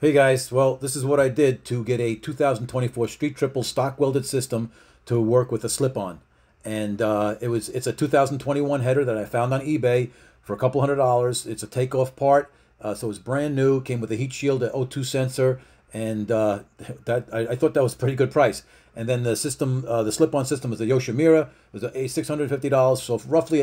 Hey guys, well, this is what I did to get a 2024 Street Triple stock welded system to work with a slip-on. And uh, it was it's a 2021 header that I found on eBay for a couple hundred dollars. It's a takeoff part, uh, so it's brand new. Came with a heat shield, an O2 sensor, and uh, that I, I, thought that was a pretty good price. And then the system, uh, the slip-on system was a Yoshimura. It was a $650, so roughly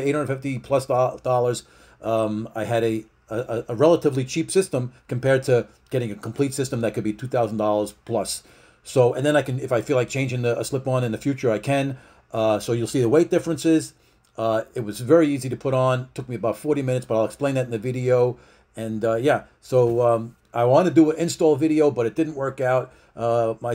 850 plus dollars. Um, I had a a, a, relatively cheap system compared to getting a complete system that could be two thousand dollars plus. So, and then I can, if I feel like changing the, a slip-on in the future, I can. Uh, so you'll see the weight differences. Uh, it was very easy to put on. Took me about 40 minutes, but I'll explain that in the video. And uh, yeah, so um, I want to do an install video, but it didn't work out. Uh, my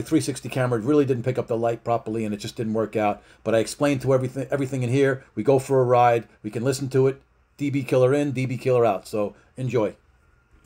360 camera really didn't pick up the light properly, and it just didn't work out. But I explained to everything, everything in here. We go for a ride. We can listen to it. DB killer in, DB killer out. So enjoy.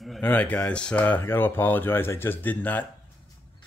All right, guys. Uh, I got to apologize. I just did not.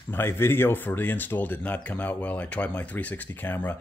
My video for the install did not come out well. I tried my 360 camera,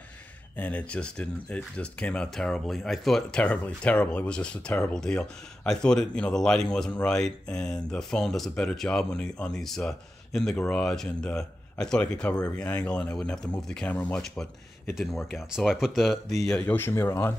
and it just didn't. It just came out terribly. I thought terribly, terrible. It was just a terrible deal. I thought it. You know, the lighting wasn't right, and the phone does a better job when he, on these uh, in the garage. And uh, I thought I could cover every angle, and I wouldn't have to move the camera much, but it didn't work out. So I put the the uh, Yoshimura on,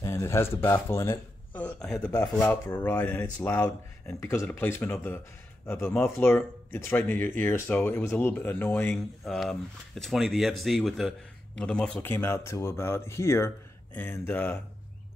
and it has the baffle in it uh, I had the baffle out for a ride, and it's loud. And because of the placement of the of the muffler, it's right near your ear, so it was a little bit annoying. Um, it's funny the FZ with the well, the muffler came out to about here, and uh,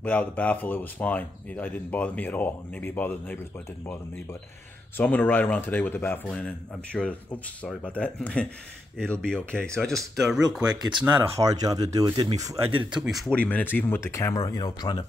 without the baffle, it was fine. It, I didn't bother me at all. Maybe it bothered the neighbors, but it didn't bother me. But so I'm going to ride around today with the baffle in, and I'm sure. Oops, sorry about that. It'll be okay. So I just uh, real quick. It's not a hard job to do. It did me. I did. It took me 40 minutes, even with the camera. You know, trying to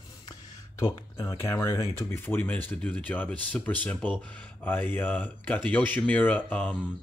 talk uh, camera and everything. It took me 40 minutes to do the job. It's super simple. I uh, got the Yoshimura um,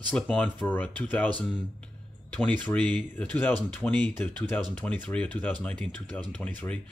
slip on for a 2023, uh, 2020 to 2023 or 2019, 2023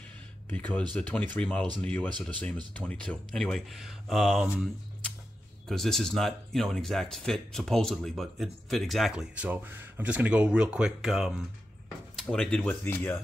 because the 23 models in the US are the same as the 22. Anyway, um, because this is not you know an exact fit supposedly, but it fit exactly. So I'm just going to go real quick um, what I did with the uh,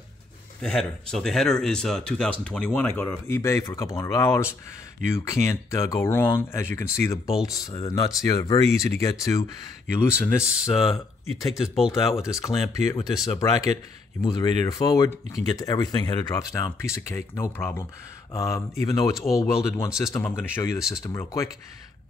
the header. So the header is uh, 2021. I got it off eBay for a couple hundred dollars. You can't uh, go wrong. As you can see, the bolts, uh, the nuts here, they're very easy to get to. You loosen this, uh, you take this bolt out with this clamp here, with this uh, bracket. You move the radiator forward. You can get to everything. Header drops down. Piece of cake, no problem. Um, even though it's all welded one system, I'm going to show you the system real quick.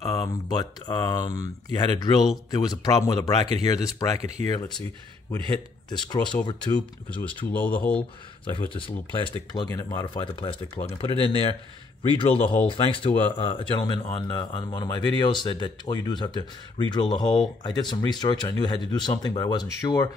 Um, but um, you had to drill. There was a problem with a bracket here. This bracket here, let's see, would hit this crossover tube because it was too low the hole. So I put this little plastic plug in it, modified the plastic plug, and put it in there. Re-drill the hole. Thanks to a, a gentleman on uh, on one of my videos said that all you do is have to re-drill the hole. I did some research. I knew I had to do something, but I wasn't sure,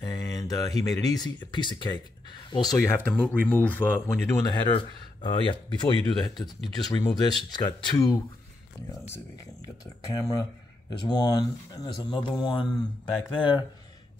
and uh, he made it easy. A piece of cake. Also, you have to remove uh, when you're doing the header. Uh, yeah, before you do that, you just remove this. It's got two. Know, see if we can get the camera. There's one, and there's another one back there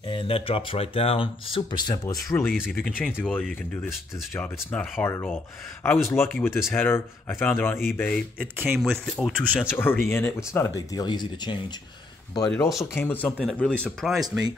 and that drops right down. Super simple. It's really easy. If you can change the oil, you can do this this job. It's not hard at all. I was lucky with this header. I found it on eBay. It came with the O2 sensor already in it, which is not a big deal, easy to change. But it also came with something that really surprised me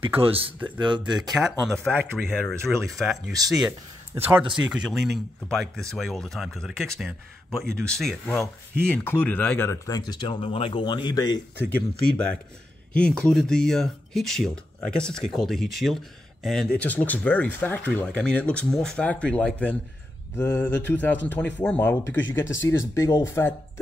because the, the, the cat on the factory header is really fat and you see it. It's hard to see it because you're leaning the bike this way all the time because of the kickstand, but you do see it. Well, he included, I got to thank this gentleman when I go on eBay to give him feedback, he included the uh, heat shield. I guess it's called the heat shield, and it just looks very factory-like. I mean, it looks more factory-like than the the 2024 model because you get to see this big old fat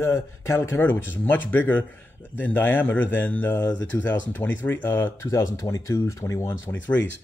uh, catalytic converter, which is much bigger in diameter than uh, the 2023, uh, 2022s, 21s, 23s.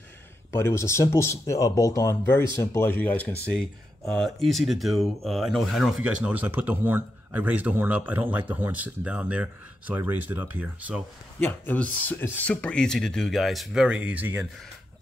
But it was a simple uh, bolt-on, very simple, as you guys can see. Uh, easy to do. Uh, I know. I don't know if you guys noticed. I put the horn I raised the horn up. I don't like the horn sitting down there, so I raised it up here. So yeah, it was it's super easy to do, guys. Very easy, and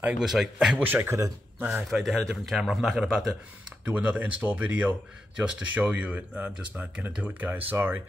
I wish I I wish I could have. Uh, if I had a different camera, I'm not gonna about to do another install video just to show you it. I'm just not gonna do it, guys. Sorry,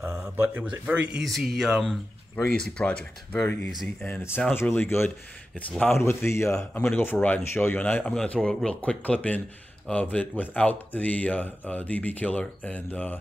uh, but it was a very easy. Um, very easy project, very easy, and it sounds really good. It's loud with the. Uh, I'm going to go for a ride and show you, and I, am going to throw a real quick clip in of it without the uh, uh, DB killer, and uh,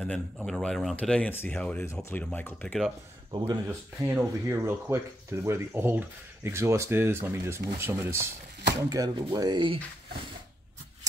and then I'm going to ride around today and see how it is. Hopefully the mic will pick it up. But we're going to just pan over here real quick to where the old exhaust is. Let me just move some of this junk out of the way.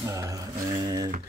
Uh, and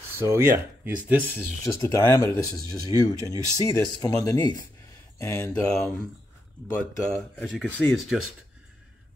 so yeah, this is just the diameter. This is just huge. And you see this from underneath. and um, but uh, as you can see, it's just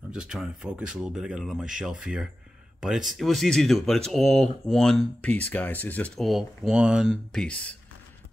I'm just trying to focus a little bit. I got it on my shelf here, but it's it was easy to do it. But it's all one piece, guys. It's just all one piece.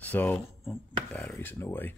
So oh, batteries in the way.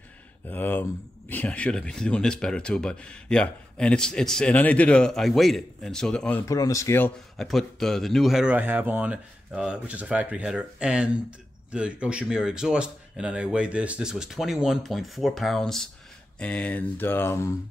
Um, yeah, I should have been doing this better too, but yeah, and it's it's and then I did a I weighed it, and so the, I put it on the scale. I put the, the new header I have on, uh, which is a factory header, and the Yoshimura exhaust, and then I weighed this. This was 21.4 pounds, and um,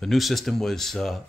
the new system was uh,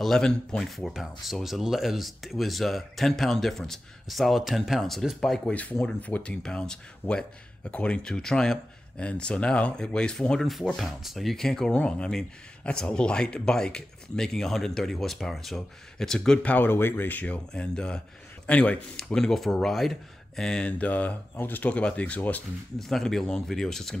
11.4 pounds. So it was, a, it was, it was a 10 pound difference, a solid 10 pounds. So this bike weighs 414 pounds wet, according to Triumph. And so now it weighs 404 pounds. So you can't go wrong. I mean, that's a light bike making 130 horsepower. So it's a good power to weight ratio. And uh, anyway, we're going to go for a ride and uh, I'll just talk about the exhaust. And it's not going to be a long video. It's just going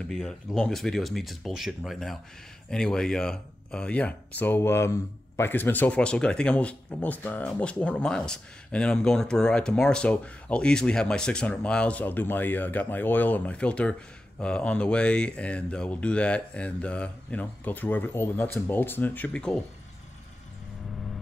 to be a, the longest video is me just bullshitting right now. Anyway, uh, uh, yeah. So um, bike has been so far so good. I think almost almost uh, almost 400 miles, and then I'm going for a ride tomorrow. So I'll easily have my 600 miles. I'll do my uh, got my oil and my filter. Uh, on the way, and we'll do that, and you know, go through every, all the nuts and bolts, and it should be cool.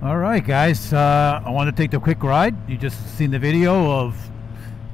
All right, guys. I want to take the quick ride. You just seen the video of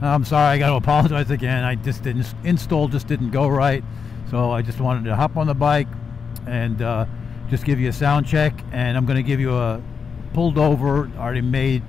I'm sorry, I got to apologize again. I just didn't install, just didn't go right. So I just wanted to hop on the bike and uh, just give you a sound check. And I'm going to give you a pulled over, already made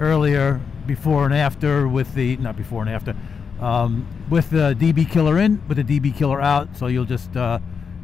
earlier, before and after with the not before and after, um, with the DB killer in, with the DB killer out. So you'll just uh,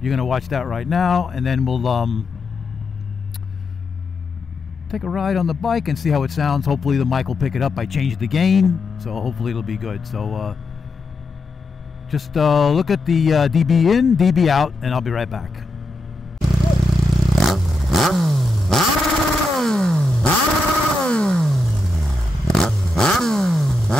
you're going to watch that right now, and then we'll um, take a ride on the bike and see how it sounds. Hopefully the mic will pick it up. I changed the gain, so hopefully it'll be good. So uh, just uh, look at the uh, DB in, DB out, and I'll be right back.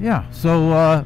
Yeah so uh,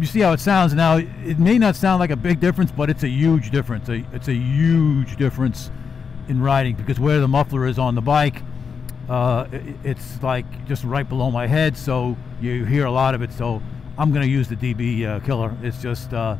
you see how it sounds now. It may not sound like a big difference but it's a huge difference. It's a huge difference in riding because where the muffler is on the bike uh, it's like just right below my head so you hear a lot of it so I'm gonna use the DB uh, killer it's just uh,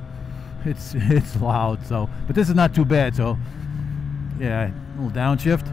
it's it's loud so but this is not too bad so yeah a little downshift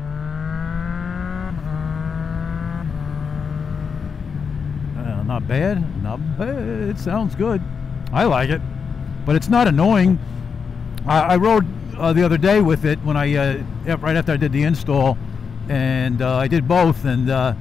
not bad. Not bad. It sounds good. I like it, but it's not annoying. I, I rode uh, the other day with it when I uh, right after I did the install, and uh, I did both and uh,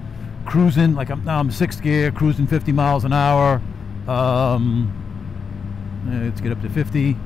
cruising like I'm now I'm sixth gear, cruising 50 miles an hour. Um, let's get up to 50.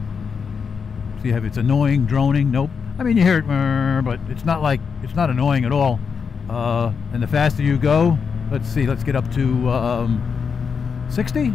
See if it's annoying, droning. Nope. I mean you hear it, but it's not like it's not annoying at all. Uh, and the faster you go, let's see, let's get up to um, 60.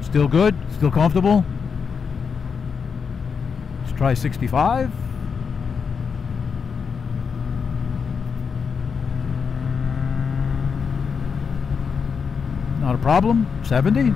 Still good, still comfortable. Let's try 65. Not a problem. 70.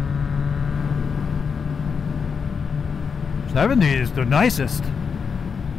70 is the nicest.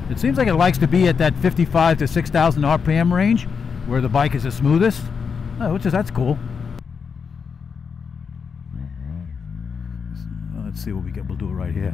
It seems like it likes to be at that 55 to 6,000 RPM range where the bike is the smoothest. Oh, which is that's cool. Let's see what we get. We'll do it right here.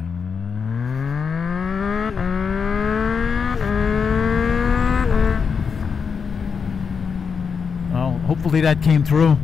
Well, hopefully that came through.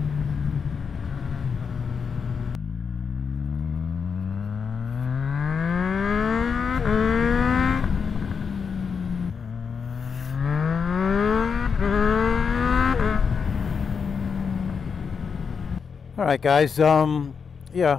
All right, guys. Um, yeah,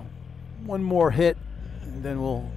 one more hit, and then we'll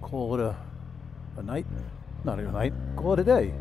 call it a a night. Not a night. Call it a day.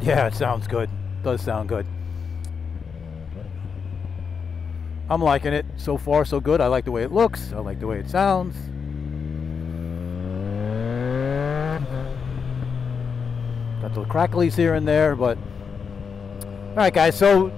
Yeah, it sounds good. Does sound good. I'm liking it. So far, so good. I like the way it looks. I like the way it sounds. Got the cracklies here and there, but all right, guys. So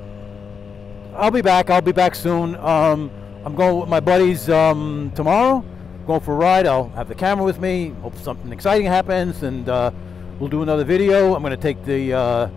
I'll be back. I'll be back soon. Um, I'm going with my buddies um, tomorrow. Going for a ride. I'll have the camera with me. Hope something exciting happens, and uh, we'll do another video. I'm going to take the uh,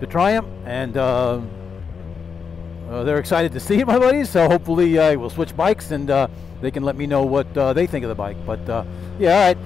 the Triumph, and uh, uh, they're excited to see my buddies. So hopefully uh, we'll switch bikes, and uh, they can let me know what they think of the bike. But uh, yeah, all right.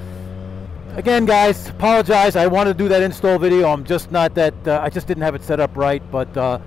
Again, guys, apologize. I wanted to do that install video. I'm just not that. Uh, I just didn't have it set up right. But uh,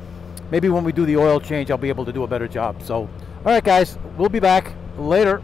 maybe when we do the oil change, I'll be able to do a better job. So, all right, guys, we'll be back later.